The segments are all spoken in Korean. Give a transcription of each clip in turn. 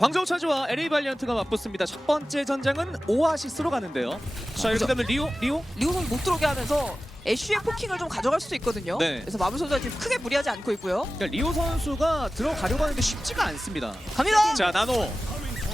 광저우 차지와 LA 발리언트가 맞붙습니다. 첫 번째 전장은 오아시스로 가는데요. 자 이렇게 되면 리오 리오 리오 선수 못 들어오게 하면서 애쉬의 포킹을 좀 가져갈 수도 있거든요. 네. 그래서 마블 선수가 지금 크게 무리하지 않고 있고요. 그러니까 리오 선수가 들어가려고 하는데 쉽지가 않습니다. 갑니다. 자 나노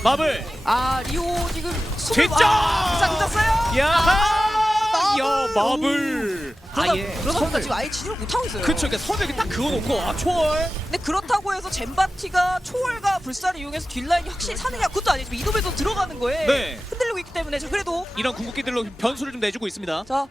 마블 아 리오 지금 숨을 뒷점! 자 늦었어요. 야하 야 마블 그러다 아예 그러다 보니까 선을 지금 아예 진입을 못 하고 있어요. 그쵸 이렇게 선을 딱 그어놓고 아 초월 근데 그렇다고 해서 젠바티가 초월과 불사를 이용해서 뒷라인이 확실히 사느냐 그것도 아니죠. 이도에도 들어가는 거에 네. 흔들리고 있기 때문에 저 그래도 이런 궁극기들로 변수를 좀 내주고 있습니다. 자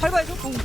밟아야죠. 응.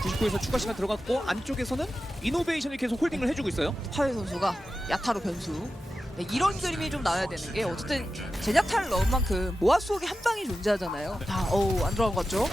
99에서 추가 시간 들어갔고 안쪽에서는 이노베이션이 계속 홀딩을 해주고 있어요. 파웨 선수가 야타로 변수. 네, 이런 그림이 좀 나와야 되는 게 어쨌든 제냐타를 넣은 만큼 모아 수옥이 한 방이 존재하잖아요. 자, 어우 안 들어간 것 같죠?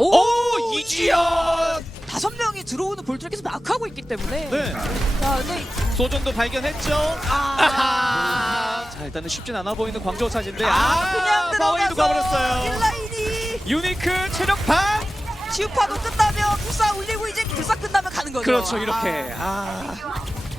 오, 오 이지연 다섯 명이 들어오는 볼트를 계속 마크하고 있기 때문에. 네 자, 근데 소전도 발견했죠. 아하. 자 일단은 쉽진 않아 보이는 광저우 차지인데 아, 그냥 파워에도 들어가서 가버렸어요. 딜라인이 유니크 체력 반. 지우파도 끝나면 불사 올리고 이제 불사 끝나면 가는 거죠. 그렇죠 이렇게 아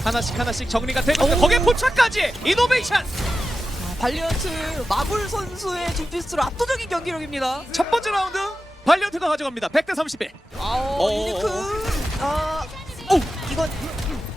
하나씩 하나씩 정리가 되고 오. 거기에 포착까지 이노베이션 아, 발리언트 마블 선수의 둠피스트로 압도적인 경기력입니다. 첫 번째 라운드 발리언트가 가져갑니다 100대 31 아오 오. 유니크 아 오 이건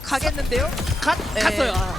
가겠는데요? 가, 네. 갔어요 아.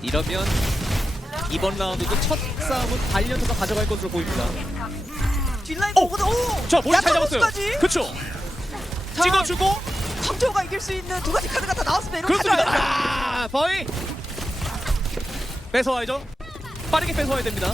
이러면 이번 라운드도 첫 싸움은 발리언트가 가져갈 것으로 보입니다 뒷라인 오! 보고도 오! 자 머리 잘 잡았어요? 그쵸 자, 찍어주고 황조가 이길 수 있는 두 가지 카드가 다 나왔으면 이렇게 그렇습니다 가져가야죠. 아 버이 뺏어와야죠 빠르게 뺏어와야 됩니다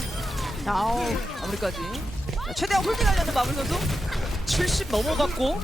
아우 마무리까지 자, 최대한 홀딩하려는 마블 선수. 70 넘어갔고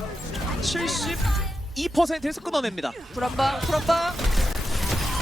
72%에서 끊어냅니다. 불한방 불한방.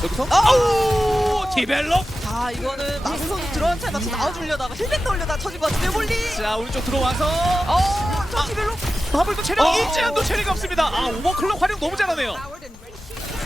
여기서? 아우! 디벨롭? 자 이거는 마블 선수 들어간 차에 맞춰 나와주려다가 힐백 넣으려다가 터진 것 같은데 몰리 자 오른쪽 들어와서. 어, 저 디벨로 바블도 체력 어. 이제한도 체력이 없습니다. 아 오버클럭 활용 너무 잘하네요.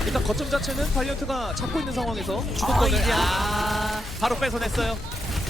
일단 거점 자체는 발리언트가 잡고 있는 상황에서 아, 주도권을 아, 아, 바로 뺏어냈어요.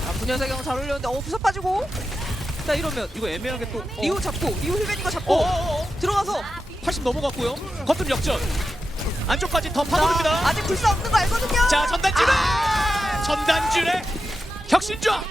아 분야사경 잘 올렸는데 어 부사 빠지고 자 이러면 이거 애매하게 또 어. 리오 잡고 리오 힐백 이거 어, 잡고 어, 어. 들어가서 80 넘어갔고요. 거점 역전. 안쪽까지 더 자, 파고듭니다. 아직 불사 없는 거 알거든요. 자 전단줄에 전단줄에 혁신좌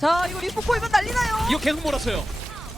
자 이거 리스포 포이면 난리나요? 이거 계속 몰았어요.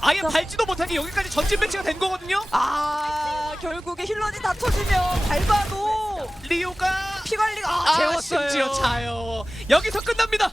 아예 자. 밟지도 못하게 여기까지 전진 배치가 된 거거든요. 아 결국에 힐러지 다 터지면 밟아도 리오가 피 관리가 아, 아, 재웠어요. 심지어 차요. 여기서 끝납니다.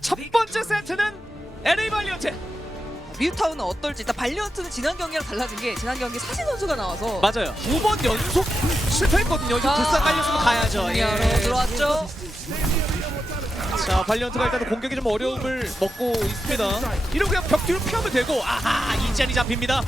첫 번째 세트는 LA 발리언트. 미우타운은 어떨지 일단 발리언트는 지난 경기랑 달라진 게 지난 경기 사신 선수가 나와서 맞아요. 두번 연속 실패했거든요. 이거 불사 깔렸으면 가야죠. 예. 로 들어왔죠 자, 발리언트가 일단 공격에 좀 어려움을 먹고 있습니다. 이러고 그냥 벽 뒤로 피하면 되고, 아하, 이젠이 잡힙니다.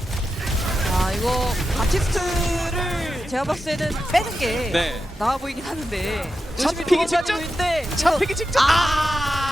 아 이거 아티스트를 제가 봤을 때는 빼는 게 네. 나아 보이긴 하는데 열심히 잡히기 도망다니고 직전? 있는데 이거- 잡히기 직전. 아!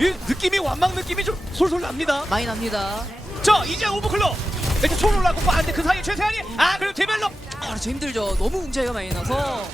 이 느낌이 완막 느낌이 좀 솔솔 납니다. 많이 납니다 자, 이제 오버클럭. 일단 총 올라가고, 아, 근데 그 사이에 최세한이, 아, 그리고 디벨롭. 아 그렇죠 힘들죠 너무 문제가 많이 나서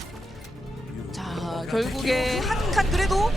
자 결국에 한 칸 그래도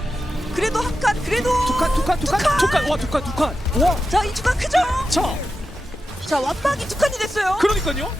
그래도 한 칸 그래도 두 칸, 두 칸, 두 칸, 두 칸, 와, 두 칸, 두 칸. 와, 자이 주간 크죠 자, 자 완박이 두 칸이 됐어요 그러니까요.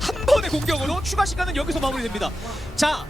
한 번의 공격으로 추가 시간은 여기서 마무리됩니다. 자,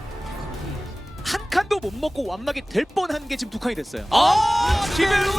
한 칸도 못 먹고 완막이 될 뻔한 게 지금 두 칸이 됐어요. 아, 기벨로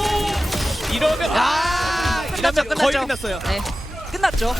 이러면 아, 이러면 거의 끝났죠 끝났어요. 네 끝났죠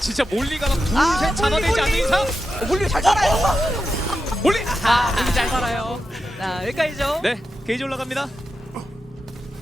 진짜 몰리가 막 둘, 아, 셋 잡아내지 않는. 이상 어, 몰리 잘 살아요 몰리. 아, 몰리 잘 살아요. 자 여기까지죠 네, 게이지 올라갑니다.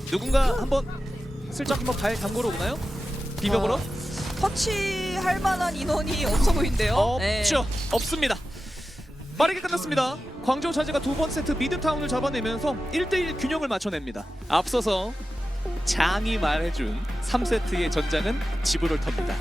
누군가 한번 슬쩍 한번 발 담그러 오나요? 비벽으로? 어, 터치할 만한 인원이 없어 보이는데요 네. 없죠. 없습니다. 빠르게 끝났습니다. 광저우 차지가 두 번 세트 미드타운을 잡아내면서 1대1 균형을 맞춰냅니다. 앞서서 장이 말해준 3세트의 전장은 지브롤 터입니다.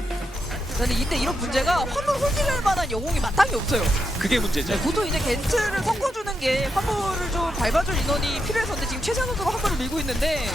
근데 이때 이런 문제가 화물 홀딩할 만한 영웅이 마땅히 없어요 그게 문제죠. 보통 이제 겐트를 섞어주는 게 화물을 좀 밟아줄 인원이 필요해서인데 지금 최세현 선수가 화물을 밀고 있는데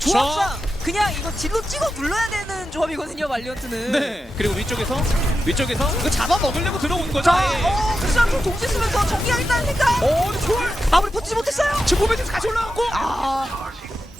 조합상 그냥 이거 딜로 찍어 눌러야 되는 조합이거든요 말리언트는 네. 그리고 위쪽에서 위쪽에서 이거 잡아 먹으려고 들어온 거죠. 자, 아예. 어, 그냥 좀 동시 쓰면서 정리하겠다는 생각 어, 초월. 마무리 버티지 못했어요 지금 보면 다시 올라갔고. 아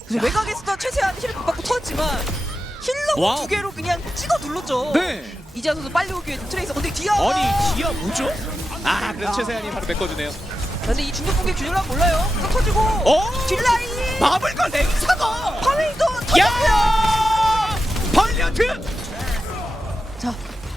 그래서 외곽에서 최세한 힐을 받고 터졌지만 힐러 와우. 두 개로 그냥 찍어 눌렀죠. 네. 이지아 선수 빨리 오기 위해 트레이서. 근데 디아. 아니 디아 뭐죠? 아 그래서 아. 최세한이 바로 메꿔주네요. 근데 이 중국 공격 균열란 몰라요. 또 터지고. 어? 딜라인. 마블과 랭사가. 파웨이도 터졌고요. 야! 벌려트.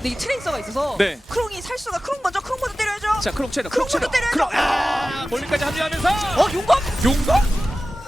자, 근데 이 트레이서가 있어서 네. 크롱이 살 수가 크롱 먼저 크롱 먼저 때려야죠. 자 크롱 체력, 크롱 체력. 먼저 때려야죠. 크롱. 아 멀리까지 합류하면서. 어 용감? 용감?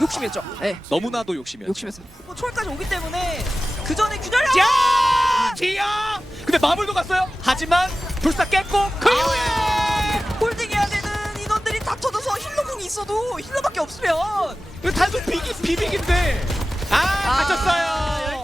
욕심했죠. 네. 너무나도 욕심이었죠. 욕심했습니다. 뭐 초월까지 오기 때문에 그 전에 균열이. 야! 디아! 근데 마블도 갔어요. 하지만 불사 깼고 그 이후에 홀딩해야 되는 인원들이 다 터져서 힐러공이 있어도 힐러밖에 없으면 이거 단순 비기 비빅인데 아, 갇혔어요.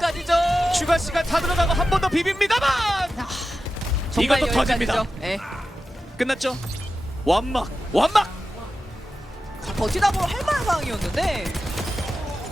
추가 시간 다 들어가고 한 번 더 비빕니다만 정말 이것도 터집니다. 여기까지죠. 네. 끝났죠. 완막 완막. 자, 버티다 보면 할 만한 상황이었는데.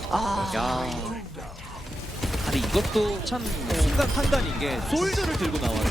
아. 야. 아니 이것도 참 순간 판단인 게 솔드를 들고 나와서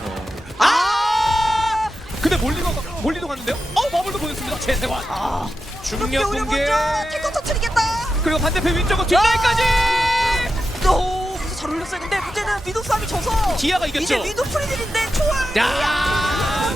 아! 근데 몰리도 몰리도 갔는데요? 어 마블도 보냈습니다. 최세환. 아 중력 공개 먼저 태권 터트리겠다. 그리고 반대편 위쪽으로 뒷라인까지 오, 무슨 잘 올렸어요. 근데 문제는 위도 싸움이 져서 디아가 이겼죠. 이제 위도 프리들인데 초월. 야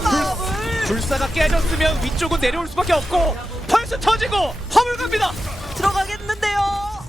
불사가 깨졌으면 위쪽은 내려올 수밖에 없고 펄스 터지고 허물 갑니다. 들어가겠는데요.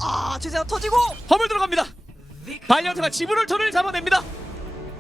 아, 최세가 터지고 허물 들어갑니다. 발리언트가 지브롤 터를 잡아냅니다.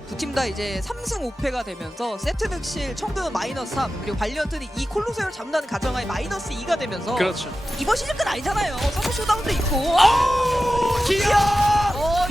두 팀 다 이제 3승 5패가 되면서 세트 득실 청도는 마이너스 3 그리고 발리언트는 이 콜로세오를 잡는다는 가정하에 마이너스 2가 되면서 그렇죠. 이번 시즌 끝 아니잖아요. 서브 쇼다운도 있고. 오 기아.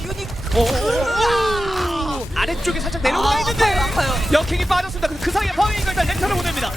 어, 유닉. 오 아래쪽에 살짝 내려가 아, 있는데 아파요, 아파요. 역행이 빠졌습니다. 그, 그 사이에 파웨이가 일단 렌터를 보냅니다.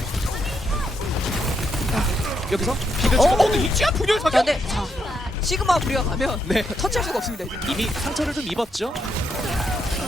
여기서 비벼주고 어. 어, 근데 이지아 분열 자, 사격 근데 자, 시그마 불이가 가면 네. 터치할 수가 없습니다. 이미 상처를 좀 입었죠.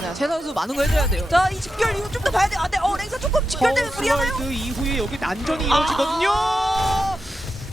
자, 최 선수 많은 거 해줘야 돼요. 자, 이 집결 이후 좀 더 봐야 돼. 아, 네, 어, 랭사 조금 집결 때문에 무리하나요? 그 이후에 여기 난전이 이루어지거든요. 아,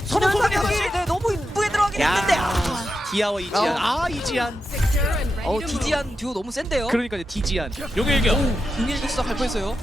서로 소리가 사격이 네, 너무 이쁘게 들어가긴 했는데. 아, 야 디아와 이지안 아 이지안 어, 디디안 듀오 너무 센데요. 그러니까 이제 디지안 용일격 공일도 수가 갈 뻔했어요.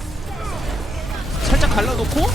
살짝 갈라놓고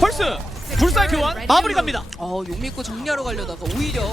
펄스 불살 교환 마무리 갑니다. 어, 용 믿고 정리하러 가려다가 오히려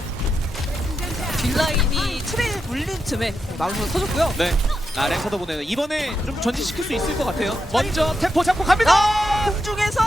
뒷라인이 틀에 물린 틈에 마음으로 터졌고요. 네. 아 랭서도 보내요. 이번에 좀 전진시킬 수 있을 것 같아요. 먼저 템포 잡고 갑니다. 아, 공중에서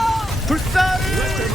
불살을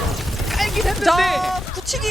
깔긴 했는데 자, 붙이기.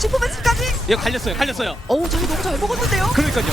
시포맨스까지. 이거 갈렸어요. 갈렸어요. 어우, 자기 너무 잘 먹었는데요. 그러니까요.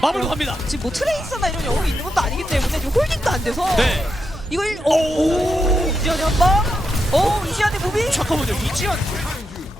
마블도 갑니다. 지금 뭐 트레이서나 이런 영웅이 있는 것도 아니기 때문에 지금 홀딩도 안 돼서 네. 이거 일, 오, 오, 이지현이 한 방. 오, 이지현의 무비. 잠깐만요. 이지안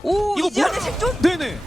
오, 이거 이지현의 뭐야? 생존. 네네.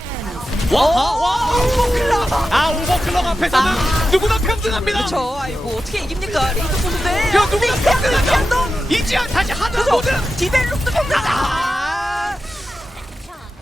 와, 와, 와. 오버클럽. 아 오버클럭 앞에서는 아. 누구나 평등합니다. 그렇죠. 아이고 어떻게 이깁니까? 레이더 소수인데. 야 누구나 평등하죠. 평등. 이지안 다시 그죠? 모드. 디벨롭도 평등하다.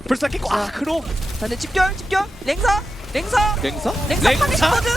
아. 불살 깼고 아 크로. 자, 근데 집결, 집결. 랭사, 랭사, 랭서? 랭사 파괴시거든.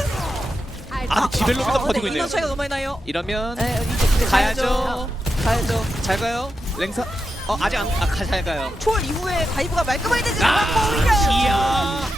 아 디벨롭에서 버티고 있네요. 인원 차이가 너무 많이 나요. 이러면 네, 이제, 이제 가야죠. 가야죠. 잘 가요. 랭서. 어 아직 안, 아, 가- 잘 가요. 초월 이후에 다이브가 말끔하게 되지 아, 않았고 오히려. 이야.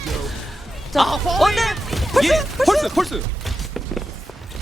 자, 아. 펄스, 예, 펄스. 펄스, 펄스.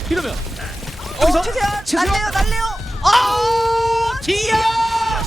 이러면 어, 여기서 최세한, 최세한. 날래요, 날래요. 아, 디야.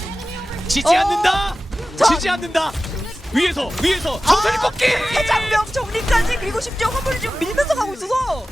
지지 어. 않는다. 자. 지지 않는다. 위에서 위에서 정선이 꺾기. 해장병 정리까지 그리고 심지어 화물을 지금 밀면서 가고 있어서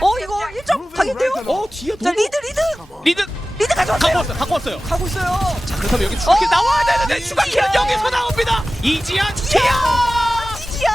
어 이거 1점 가겠대요? 어 뒤에 자 너무 리드 리드 리드 리드 갖고 가져왔어요 왔어요. 갖고 왔어요. 가고 있어요 자 그렇다면 여기 추가킬 어. 나와야 되는데 이지야. 추가킬은 여기서 나옵니다. 이지안 티야. 지지야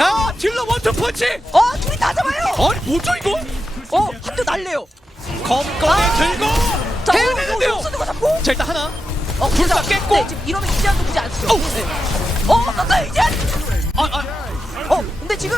야 딜러 원투 펀치. 어 둘이 다 잡아요 아니 뭐죠 이거? 어 한 대 날래요 검거에 아. 들고 자 해야 어, 되는데요. 어, 잡고 자 일단 하나. 어 불사 진짜. 깼고. 네, 지금 이러면 이지한도 않죠 어우. 네. 어 떴다 이지한 아, 아. 어 근데 지금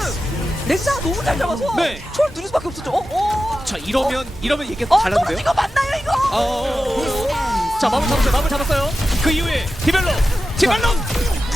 렉사가 너무 잘 잡아서 네. 초월 누릴 수밖에 없었죠 어 어 자 이러면 이러면 이게 어. 떨어진 거 맞나요 이거 어. 자 마블 잡았어요. 마블 잡았어요. 그 이후에 디벨로 디벨로.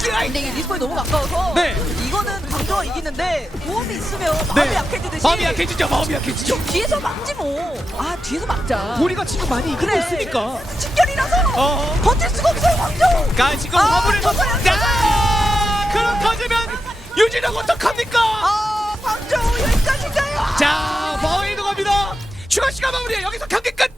근데 이게 리스폰이 너무 가까워서 네. 이거는 강조가 이기는데 보험이 있으면 마음이 네. 약해지듯이 마음이 약해지죠. 마음이 약해지죠. 좀 뒤에서 막지 뭐아 뒤에서 막자 우리가 지금 많이 이기고 그래. 있으니까. 직결이라서 어. 버틸 수가 없어요 황정 가 지금 아, 화물에서 터져요, 야! 그럼 터지면 유진혁 어떡합니까? 아 황정 여기까지인가요 자 바웨이도 갑니다. 추가 시간 마무리 여기서 경기 끝.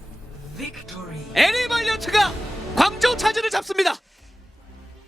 LA 발리언트가 광저우 차지를 잡습니다.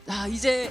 아 이제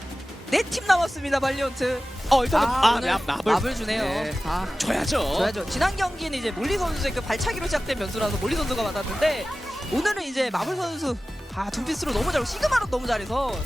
네 팀 남았습니다 발리언트. 어 일단은 아, 오늘 야, 마블 마블 주네요. 네. 아, 줘야죠. 줘야죠. 지난 경기는 이제 몰리 선수의 그 발차기로 시작된 변수라서 몰리 선수가 받았는데 오늘은 이제 마블 선수 아 둠피스로 너무 잘하고 시그마로 너무 잘해서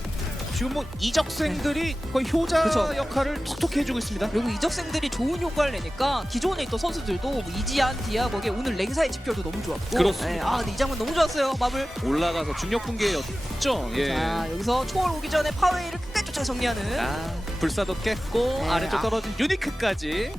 지금 뭐 이적생들이 거의 효자 그쵸. 역할을 톡톡히 해주고 있습니다. 그리고 이적생들이 좋은 효과를 내니까 기존에 있던 선수들도 뭐 이지안, 디아버게 오늘 랭사의 집결도 너무 좋았고 그렇습니다. 네, 아 근데 이 장면 너무 좋았어요 마블 올라가서 중력 붕괴였죠. 예. 자 여기서 초월 오기 전에 파웨이를 끝까지 쫓아 정리하는 아, 불사도 깼고 네, 아래쪽 아. 떨어진 유니크까지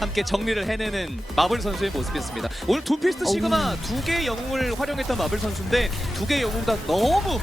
함께 정리를 해내는 마블 선수의 모습이었습니다. 오늘 둠피스트 어우. 시그마 두 개의 영웅을 활용했던 마블 선수인데 두 개의 영웅 다 너무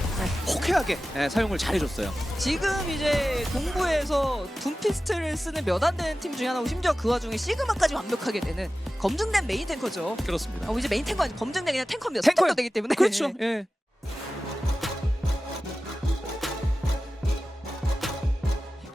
호쾌하게 예, 사용을 잘해줬어요. 지금 이제 동부에서 둠피스트를 쓰는 몇 안 되는 팀 중에 하나고 심지어 그 와중에 시그마까지 완벽하게 되는 검증된 메인 탱커죠 그렇습니다. 어, 이제 메인 탱커 아니고 검증된 그냥 탱커입니다 탱커요. 탱커 되기 때문에 그렇죠. 예.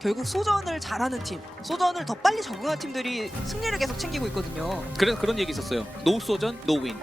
결국 소전을 잘하는 팀 소전을 더 빨리 적응한 팀들이 승리를 계속 챙기고 있거든요 그래서 그런 얘기 있었어요. 노 소전 노 윈.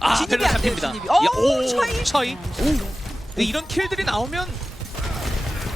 아, 진입이 벨로 안 돼요, 잡힙니다. 진입이. 어, 야, 오, 차이. 차이. 근데 이런 킬들이 나오면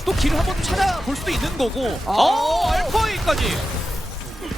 또 길을 한번 찾아볼 수도 있는 거고. 아. 어, 알파이까지.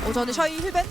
어 저는 샤이 힐벤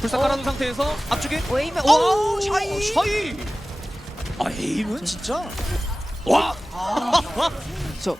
불사 어. 깔아둔 상태에서 앞쪽에 오 에이면 오, 오 샤이 샤이. 아, 에임은 진짜. 와. 저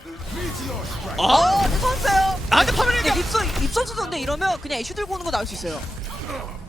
아, 어, 무서웠어요. 나한테 파면 근데 얘기야. 입선 입선 수던데 이러면 그냥 애쉬 들고 오는 거 나올 수 있어요.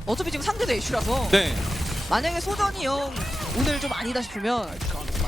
어차피 지금 상대도 애쉬라서 네. 만약에 소전이 형 오늘 좀 아니다 싶으면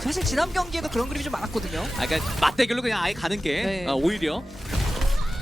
사실 지난 경기에도 그런 그림이 좀 많았거든요. 아, 그러니까 맞대결로 그냥 아예 가는 게 네. 아, 오히려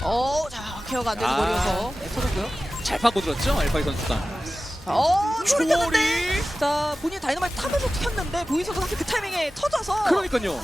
어, 자 케어가 안 되는 아. 거리여서 네, 터졌고요. 잘 파고 들었죠 알파이 선수가. 자, 어, 소리 쳤는데. 자, 본인 다이너마이트 타면서 튀었는데 보이서도 사실 그 타이밍에 터져서. 그러니까요.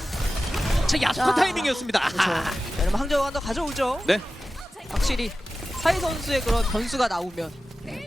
자. 타이밍이었습니다. 그렇죠. 여러분 항저우 한더 가져오죠. 네. 확실히 사이 선수의 그런 변수가 나오면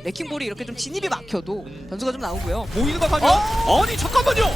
레킹볼이 이렇게 좀 진입이 막혀도 음. 변수가 좀 나오고요. 모이는 거 가면 어? 아니 잠깐만요.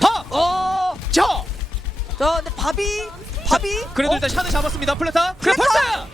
봐. 어, 자. 자, 근데 밥이 밥이 그래도 어? 일단 샤는 잡았습니다. 플레타. 그래 플레타!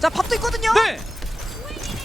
자, 밥도 있거든요. 네.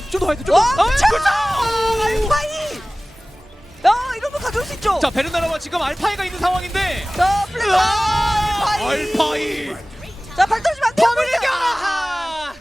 좀더 돼. 좀. 와, 더. 아, 자! 그렇죠. 알파이. 야, 이러면 가져올 수 있죠. 자 베르나라와 지금 알파이가 있는 상황인데. 자, 플레타. 알파이. 자, 발 떨어지면 안 돼요. 파멸리가. 아하.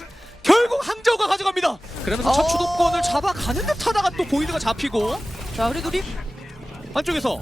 결국 항저우가 가져갑니다. 그러면서 첫 어. 주도권을 잡아가는 듯 하다가 또 보이드가 잡히고 자, 우리 누리. 안쪽에서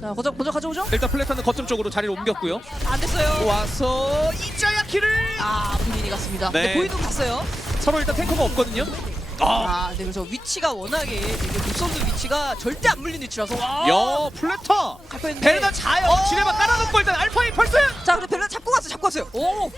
자, 먼저 먼저 가져오죠. 일단 플레타는 거점 쪽으로 자리를 옮겼고요. 안 됐어요. 와서 이자야 키를 아, 본인이 갔습니다. 네. 근데 보이도 갔어요. 서로 일단 탱커가 없거든요. 아, 아, 네, 그래서 위치가 워낙에 이게 룩선수 위치가 절대 안 물린 위치라서. 와. 야. 갈뻔했는데. 베르나 자요. 어. 지뢰만 깔아놓고 일단 알파이 펄스. 자, 근데 베르나 잡고 갔어, 잡고 갔어요. 오.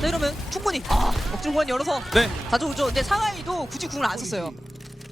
자, 이러면 충분히 아, 억지로 공간 열어서 네. 가져오죠. 근데 상하이도 굳이 궁을 안 썼어요.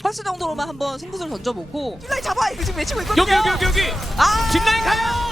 펄스 정도로만 한번 승부수를 던져보고 힐라이 잡아 이거 지금 외치고 있거든요. 여기 여기 여기 여기. 아, 뒷라인 가요.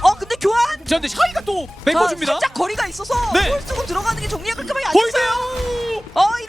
어 근데 교환. 자 근데 샤이가 또 자, 메꿔줍니다. 살짝 거리가 있어서 네. 볼 쓰고 들어가는 게 정리가 깔끔하게 안 됐어요. 보이세요? 어 이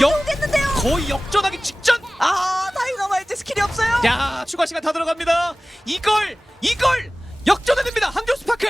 역- 활용됐는데요. 거의 역전하기 직전. 아 다이너마이트 스킬이 없어요. 야 추가 시간 다 들어갑니다. 이걸 이걸 역전해냅니다. 한조 스파크.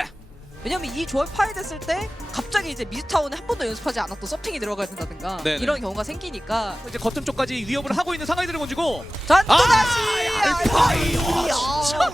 왜냐면 이 조합 파괴됐을 때 갑자기 이제 미드타운에 한 번도 연습하지 않았던 서핑이 들어가야 된다든가 네네. 이런 경우가 생기니까 이제 거점 쪽까지 위협을 하고 있는 상하이 드래곤즈고. 자또 아, 다시 알파이. 알파이. 아, 진짜.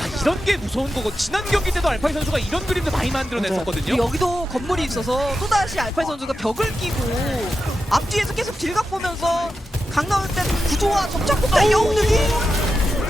야 이런 게 무서운 거고 지난 경기 때도 알파이 선수가 이런 그림도 많이 만들어냈었거든요. 여기도 건물이 있어서 또 다시 알파이 선수가 벽을 끼고 앞뒤에서 계속 딜각 보면서 강 나올 때 구조와 점착폭탄 영웅들이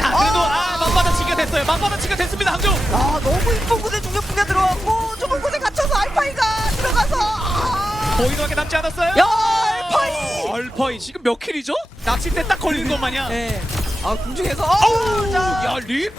자 그래도 아 만받아치기가 됐어요. 만받아치기가 됐습니다 항조. 아 너무 이쁜 곳에 중력풍가 들어갔고 좁은 곳에 갇혀서 알파이가 들어가서 아, 보이드밖에 남지 않았어요. 야 알파이 알파이 지금 몇 킬이죠? 낚싯대 딱 걸리는 것 마냥. 네. 아 궁중에서 아우, 어, 자, 야 립.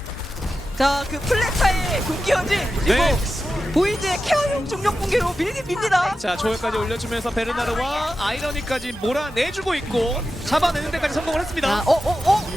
자, 그 플레타의 공기어진 그리고 네. 보이즈의 케어용 중력 공기로 밀긴 밉니다. 자 조회까지 올려주면서 베르나르와 아이러니까지 몰아내주고 있고 잡아내는 데까지 성공을 했습니다. 아, 어, 어, 어.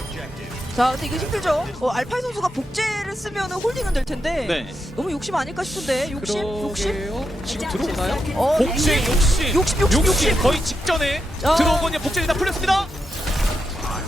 자, 근데 이게 힘들죠. 어, 알파이 선수가 복제를 쓰면 홀딩은 될 텐데 네. 너무 욕심 아닐까 싶은데 욕심, 욕심. 그러게요. 지금 들어오나요? 어, 복제 욕심. 욕심, 욕심, 욕심. 거의 직전에 어. 들어오거든요. 복제이 다 풀렸습니다.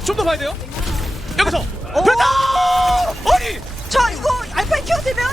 좀 더 봐야 돼요. 여기서 어. 베르나! 아니! 자, 이거 알파이 되면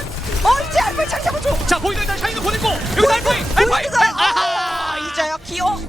어 이제 알파이 자리 잡아줘. 자 보이드 일단 샤이는 보냈고 여기 알파이! 알파이! 보이즈가 아하! 아, 이자야 키어.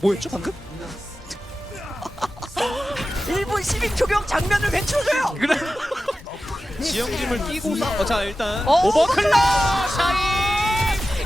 뭐였죠 방금? 1분 12초경 장면을 외쳐줘요. 그래. 지형짐을 끼고서 어, 자 일단 어, 오버클럭 샤이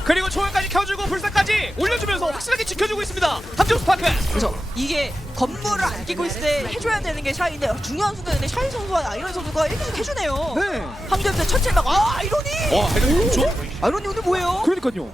그리고 초월까지 켜주고 불사까지 올려주면서 확실하게 지켜주고 있습니다 함정 스파크 그래서 이게 건물을 안 끼고 있을 때 해줘야 되는 게 샤이인데 중요한 순간인데 샤이 선수와 아이론 선수가 이렇게 해주네요. 네. 함정대 첫째 막 아 아이론이 와 좋죠? 아이론이 오늘 뭐예요? 그러니까요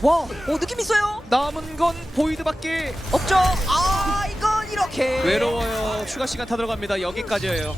와, 오 느낌 있어요? 남은 건 보이드밖에 없죠? 아 이건 이렇게 외로워요 추가 시간 타 들어갑니다 여기까지예요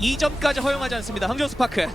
2점까지 허용하지 않습니다 함정 스파크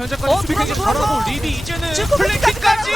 현재까지 어, 돌아서, 돌아서. 잘하고 리드 이제는 플래킥까지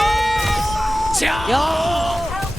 자, 야,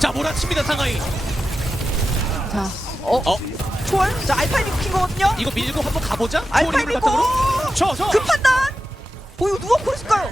자 몰아칩니다 상하이 자, 어, 어 초월, 자 알파이 미킨 거거든요. 이거 밀고 한번 가보자 알파이 초월임을 미고 바탕으로 저저 그 판단. 어 이거 누가 고랬을까요?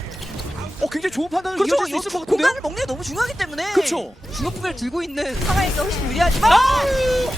어 굉장히 좋은 판단을 그렇죠. 이어질 수 있을 것 같은데요? 공간을 먹는 게 너무 중요하기 때문에. 그쵸. 중력풍을 들고 있는 상하이가 훨씬 유리하지만!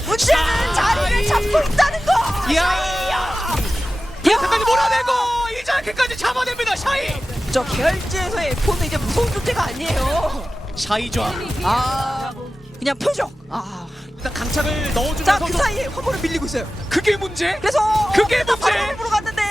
문제는 자리를 잡고 있다는 거. 이야! 비아타까지 몰아내고 이 자켓까지 잡아냅니다 샤이! 저 계열지에서의 F4는 이제 무서운 존재가 아니에요. 샤이좌 아, 그냥 표적. 아, 일단 강착을 자 넣어주면서 그 사이에 화물을 밀리고 있어요. 그게 문제? 그래서 그게 일단 문제! 보러 갔는데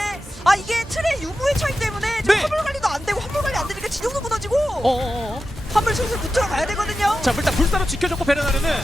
아 이게 틀의 유무의 차이 때문에 지금 네. 화물 관리도 안 되고 화물 관리 안 되니까 진영도 무너지고 어어어 화물 슬슬 붙들어 가야 되거든요. 자 일단 불사로 지켜줬고 베르나르는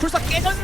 불사 깨전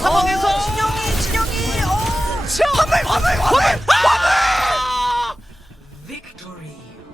상황에서 어, 진영이 진영이 어 자, 화물 화물 화물 화물!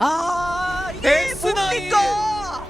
아 이게 S9. 뭡니까?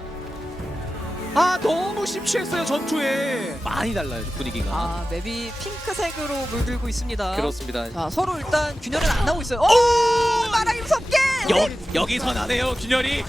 아 너무 심취했어요 전투에 많이 달라요 분위기가 아 맵이 핑크색으로 물들고 있습니다. 그렇습니다 자 서로 일단 균열은 안 나고 있어요. 오 말하기 무섭게. 여, 여기서 나네요 균열이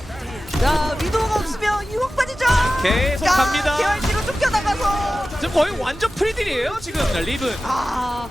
자 위도가 없으면 유혹 빠지죠. 계속 자, 갑니다. 계열지로 쫓겨나가서 지금 거의 완전 프리딜이에요 지금 립은 아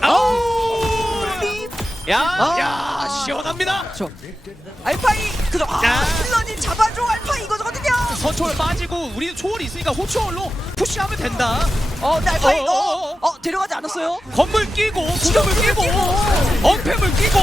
아우 립. 야, 아. 야 시원합니다 저 알파이 그죠 아 야. 힐러님 잡아줘 알파이 이거거든요. 선초월 빠지고 우리는 초월이 있으니까 호초월로 푸시하면 된다 어 근데 알파이 어, 어, 어, 어, 어 데려가지 않았어요. 건물 끼고 구점을 끼고 언팸을 끼고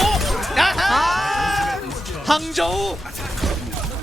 야하 아 항저우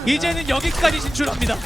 이제는 여기까지 진출합니다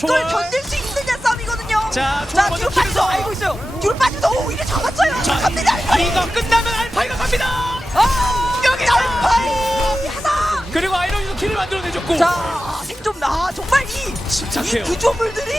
그걸 초월 견딜 수 있느냐 싸움이거든요. 자, 자 뒤로. 튀면서. 알고 있어요. 뒤로 빠지면서 오 이게 잡았어요. 자, 갑니다. 이거 끝나면 알파이가 갑니다 아 여기다! 알파이 하나. 그리고 아이론이도 킬을 만들어내줬고 자 생존 아 정말 이 침착해요. 이 구조물들이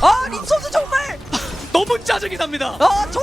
아 린소스 정말 너무 짜증이 납니다 아저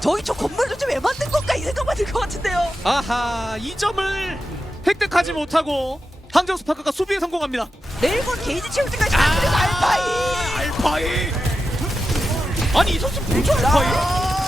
저희 저 건물 도대체 왜 만든 건가 이 생각만 들 것 같은데요. 아하 이 점을 획득하지 못하고 항저우 스파크가 수비에 성공합니다 내일건 게이지 채울 때까지 안 그래도 알파이. 알파이 아니 이 선수 뭐죠 알파이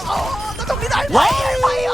아, 나 정말 알파이 와우! 알파이야.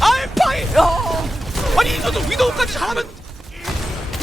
알파이 야, 아니 이 선수 위도우까지 잘하면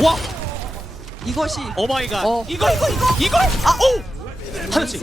와 이것이 오마이갓 어. 이걸 이거, 이거. 이걸 아. 오 하나씩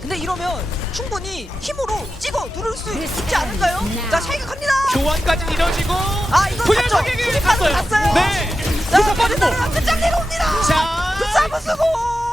근데 이러면 충분히 힘으로 찍어 누를 수 있지 않을까요? 자 샤이가 갑니다. 교환까지 이뤄지고 아 이거 분열? 사격이 분열 갔어요 갔어요. 네 자 빠지고 는 끝장 내려옵니다. 자 부싸고 쓰고.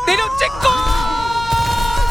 내려 찍고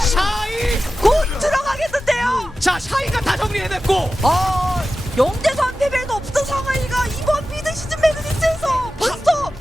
샤이. 곧 들어가겠는데요. 자 샤이가 다 정리해냈고. 아 영대산 패배도 없던 상하이가 이번 미드 시즌 매그니스에서 벌써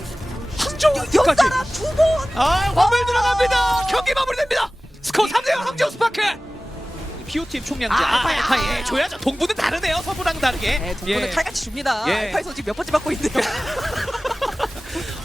항저우까지. 연달아 두 번. 아 화물 들어갑니다. 경기 마무리됩니다. 스코어 3대 0 항저우 스파크. POTM 총량제 아, 아, 알파 예, 줘야죠. 동부는 다르네요. 서부랑 다르게. 네, 동분은 예. 칼같이 줍니다. 예. 알파이 선수 몇 번째 받고 있는데요.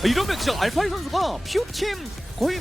아, 이러면 진짜 알파이 선수가 POTM 거의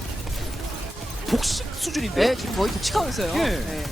복식 수준인데 네, 지금 거의 독식하고 있어요. 예. 네.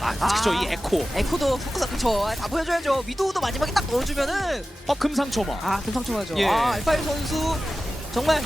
아, 아. 그쵸 이 에코 에코도 포커스 그쵸. 아, 다 보여줘야죠. 위도우도 마지막에 딱 넣어주면은 어 금상첨화 아 금상첨화죠. 예. 아 알파이 선수 정말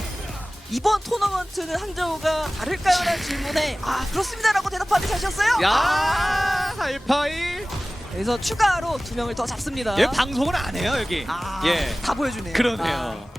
이번 토너먼트는 항저우가 다를까요 라는 질문에 아 그렇습니다라고 대답하는 샷이었어요. 야 알파이 그래서 추가로 두 명을 더 잡습니다. 얘 방송을 안 해요 여기 아, 예 다 보여주네요. 그러네요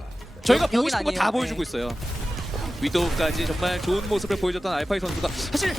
저희가 보고 싶은 거 다 아니에요. 보여주고 네. 있어요 위도우까지 정말 좋은 모습을 보여줬던 알파이 선수가 사실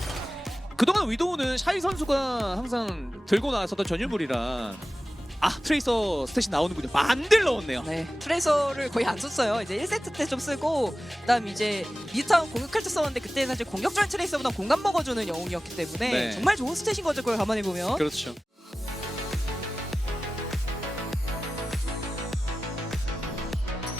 그동안 위도우는 샤이 선수가 항상 들고 나왔었던 전유물이라 아 트레이서 스탯이 나오는군요 만들 넣었네요 네, 트레이서를 거의 안 썼어요. 이제 1세트 때 좀 쓰고 그다음 이제 미드타운 공격할 때 썼는데 그때는 사실 공격적인 트레이서보다 공간 먹어주는 영웅이었기 때문에 네. 정말 좋은 스탯인 거죠. 그걸 가만히 보면. 그렇죠